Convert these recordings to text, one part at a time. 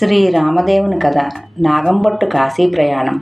శ్రీ రామదేవుని కథ నాగంబొట్టు కాశీ ప్రయాణం.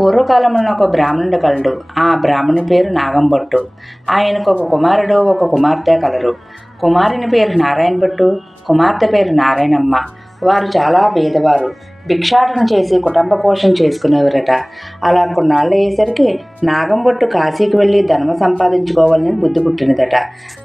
పూర్వకాలంలో ఒక బ్రాహ్మణుడు కలడు. ఆ బ్రాహ్మణుని పేరు నాగంబొట్టు. ఆయనకు ఒక కుమారుడు ఒక కుమార్తె కలరు. కుమారుని పేరు నారాయణ భట్టు కుమార్తె పేరు నారాయణమ్మ. వారు చాలా పేదవారు భిక్షాటన చేసి కుటుంబ పోషణ చేసుకునేవారట. అలా కొన్నాళ్ళు అయ్యేసరికి నాగంబొట్టు కాశీకి వెళ్ళి ధనము సంపాదించుకోవాలని బుద్ధి పుట్టినదట.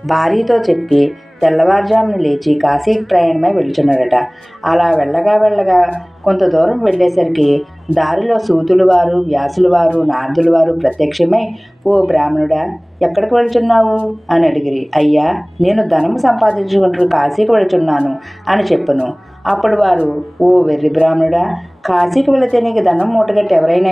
భార్యతో చెప్పి తెల్లవారుజామున లేచి కాశీకి ప్రయాణమై వెళ్తున్నాడట. అలా వెళ్ళగా వెళ్ళగా కొంత దూరం వెళ్ళేసరికి దారిలో సూతులు వారు వ్యాసుల వారు నారదుల వారు ప్రత్యక్షమై ఓ బ్రాహ్మణుడా ఎక్కడికి వెళ్తున్నావు? అని అడిగిరి. అయ్యా నేను ధనము సంపాదించుకుంటూ కాశీకి వెళ్తున్నాను అని చెప్పను. అప్పుడు వారు ఓ వెర్రి బ్రాహ్మణుడా కాశీకి వెళితే నీకు ధనం మూటగట్టి ఎవరైనా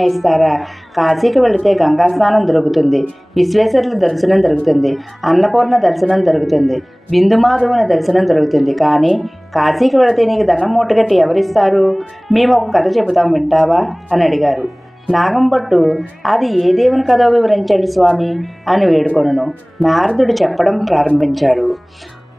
ఇస్తారా? కాశీకి వెళితే గంగా స్నానం దొరుకుతుంది. విశ్వేశ్వరుల దర్శనం దొరుకుతుంది. అన్నపూర్ణ దర్శనం దొరుకుతుంది. బిందుమాధవుని దర్శనం దొరుకుతుంది. కానీ కాశీకి వెళితే నీకు ధనం మూటగట్టి ఎవరిస్తారు? మేము ఒక కథ చెబుతాం వింటావా? అని అడిగారు. నాగంభట్టు అది ఏ దేవుని కథో వివరించండి స్వామి? అని వేడుకొనను. నారదుడు చెప్పడం ప్రారంభించాడు.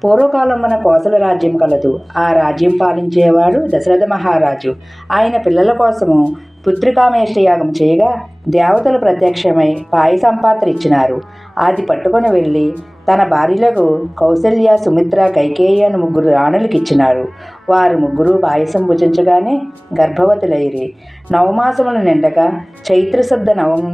పూర్వకాలం మన కోసల రాజ్యం కలదు. ఆ రాజ్యం పాలించేవాడు దశరథ మహారాజు. ఆయన పిల్లల కోసము పుత్రికామేష్ట యాగం చేయగా దేవతలు ప్రత్యక్షమై పాయసం పాత్ర ఇచ్చినారు అది పట్టుకొని వెళ్ళి తన భార్యలకు కౌశల్య సుమిత్ర కైకేయి అని ముగ్గురు రాణులకు ఇచ్చినారు వారు ముగ్గురు పాయసం భుజించగానే గర్భవతులైరి. నవమాసములు నిండగా చైత్రశుద్ధ నవము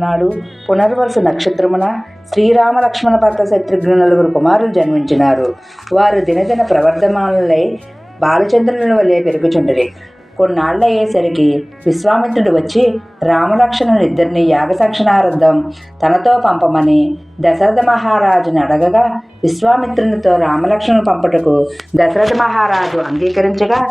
నాడు పునర్వసు నక్షత్రమున శ్రీరామ లక్ష్మణ భర్త శత్రుఘ్న నలుగురు కుమారులు జన్మించినారు. వారు దినదిన ప్రవర్ధమానులై బాలచంద్రుల వలె పెరుగుచుండరి. కొన్నాళ్ళు అయ్యేసరికి విశ్వామిత్రుడు వచ్చి రామలక్ష్మణులు ఇద్దరిని యాగసక్షణార్థం తనతో పంపమని దశరథ మహారాజుని అడగగా విశ్వామిత్రునితో రామలక్ష్మణుని పంపుటకు దశరథ మహారాజు అంగీకరించగా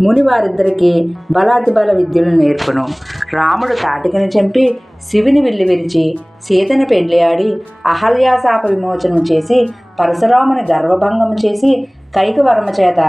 ముని వారిద్దరికీ బలాతి బల విద్యలు నేర్పును. రాముడు తాటికని చంపి శివుని విల్లి విరిచి సీతని పెండ్లియాడి అహల్యాశాప విమోచనం చేసి పరశురాముని గర్వభంగం చేసి కైకవర్మ చేత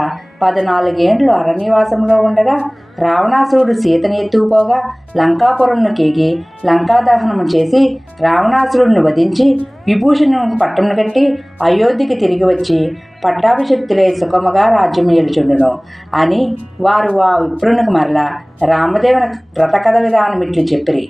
పద్నాలుగేండ్లు అరణ్యవాసంలో ఉండగా రావణాసురుడు సీతని ఎత్తుకుపోగా లంకాపురంను కేగి లంకాదహనము చేసి రావణాసురుడిని వధించి విభూషణుని పట్టం కట్టి అయోధ్యకి తిరిగి వచ్చి పట్టాభిషక్తులే సుఖముగా రాజ్యం ఏలుచుండును అని వారు ఆ విప్రునికి మరలా రామదేవుని వ్రతకథ విధానం ఇట్లు చెప్పిరి.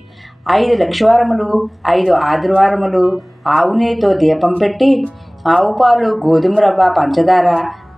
ఐదు లక్షవారములు ఐదు ఆదివారములు ఆవునేతో దీపం పెట్టి ఆవు పాలు గోధుమ రవ్వ పంచదార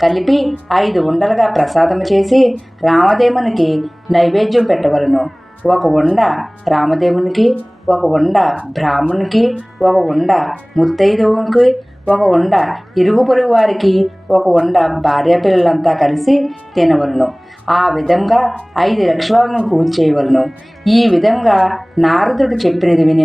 కలిపి ఐదు ఉండలుగా ప్రసాదం చేసి రామదేవునికి నైవేద్యం పెట్టవలను. ఒక ఉండ రామదేవునికి ఒక ఉండ బ్రాహ్మణునికి ఒక ఉండ ముత్తైదువునికి ఒక ఉండ ఇరుగు పొరుగు వారికి ఒక ఉండ భార్య పిల్లలంతా కలిసి తినవలను. ఆ విధంగా ఐదు లక్షలను పూజ చేయవలను. ఈ విధంగా నారదుడు చెప్పినది విని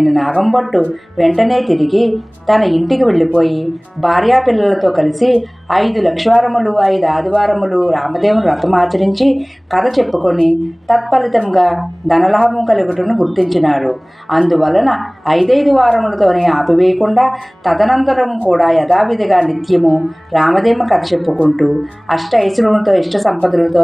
నాగంబొట్టు వెంటనే తిరిగి తన ఇంటికి వెళ్ళిపోయి భార్యా పిల్లలతో కలిసి ఐదు లక్షవారములు ఐదు ఆదివారములు రామదేవుని వ్రతం ఆచరించి కథ చెప్పుకొని తత్ఫలితంగా ధనలాభం కలుగుటను గుర్తించినాడు. అందువలన ఐదైదు వారములతోనే ఆపివేయకుండా తదనంతరం కూడా యథావిధిగా నిత్యము రామదేవ కథ చెప్పుకుంటూ అష్ట ఐశ్వర్యములతో ఇష్ట సంపదలతో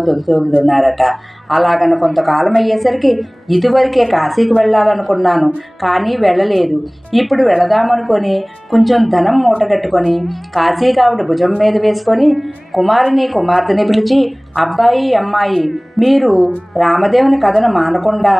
తొలుతున్నారట అలాగన కొంతకాలం అయ్యేసరికి ఇదివరకే కాశీకి వెళ్ళాలనుకున్నాను కానీ వెళ్ళలేదు. ఇప్పుడు వెళదామనుకొని కొంచెం ధనం మూటగట్టుకొని కాశీకావిడ భుజం మీద వేసుకొని కుమారుని కుమార్తెని పిలిచి అబ్బాయి అమ్మాయి మీరు రామదేవుని కథను మానకుండా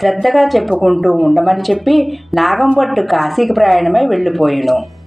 శ్రద్ధగా చెప్పుకుంటూ ఉండమని చెప్పి నాగంపట్టు కాశీకి ప్రయాణమై వెళ్ళిపోయాను.